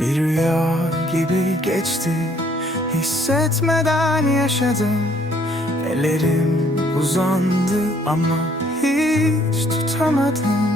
Bir rüya gibi geçti. Hissetmeden yaşadım. Ellerim uzandı ama hiç tutamadım.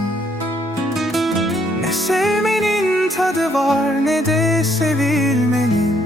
Ne sevmenin tadı var ne de sevilmenin.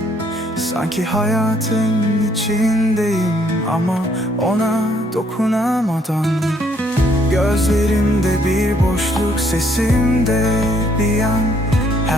Sanki hayatın içindeyim ama ona dokunamadan. Gözlerimde bir boşluk sesimde bir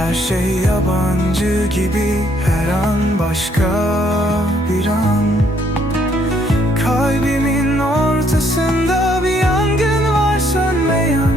Her şey yabancı gibi her an başka bir an. Kalbimin ortasında bir yangın var sönmeyen.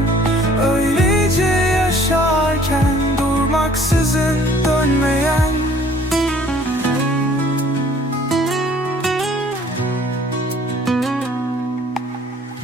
Öylece yaşarken durmaksızın dönmeyen.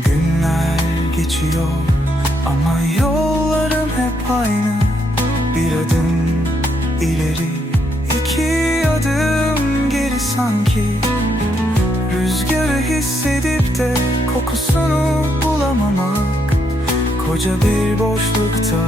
Günler geçiyor ama yollarım hep aynı Bir adım ileri iki adım geri sanki. Rüzgarı hissedip de kokusunu bulamamak Koca bir boşlukta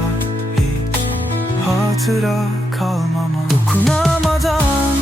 hiç hatıra kalmamak. Dokunamadan,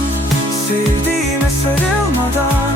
sevdiğime sarılmadan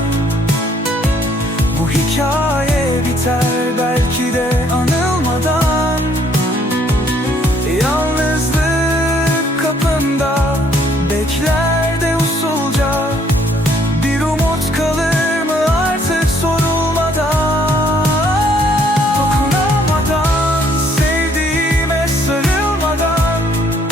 Bu hikaye biter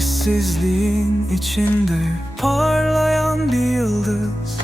Sessizliğin içinde parlayan bir yıldız.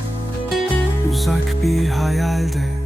Uzak bir hayalde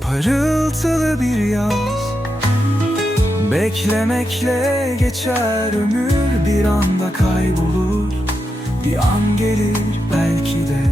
parıltılı bir yaz. Beklemekle geçer ömür bir anda kaybolur. Bir an gelir belki de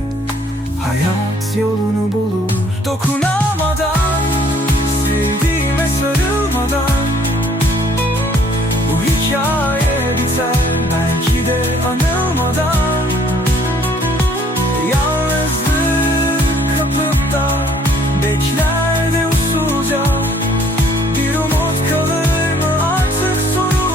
hayat yolunu bulur. Dokunamadan,